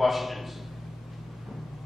questions.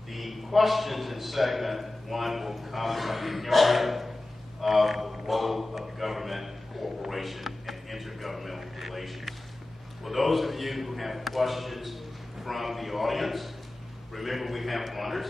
The questions in segment one will come from the area of the role of government, corporation, and intergovernmental relations. For those of you who have questions from the audience, remember we have runners.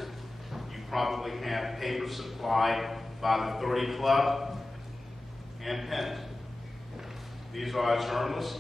You probably have paper supplied by the 30 Club and pens. These are our journalists.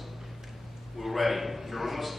We're ready. Journalists,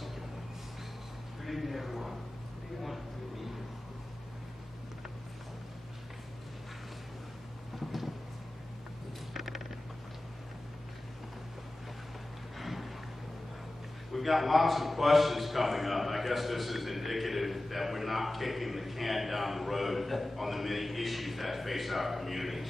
we've got lots of questions coming up. I guess this is indicative that we're not kicking the can down the road on the many issues that face our community.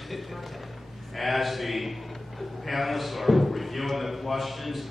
As the panelists are reviewing the questions,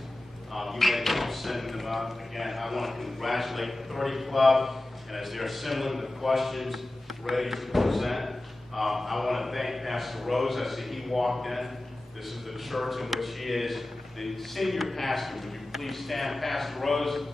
um, you may be sending them up. Again, I want to congratulate the 30 Club, and as they're assembling the questions, ready to present, um, I want to thank Pastor Rose. I see he walked in. This is the church in which he is the senior pastor. Would you please stand, Pastor Rose?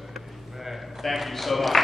Thank you so much.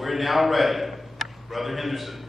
We're now ready. Brother Henderson.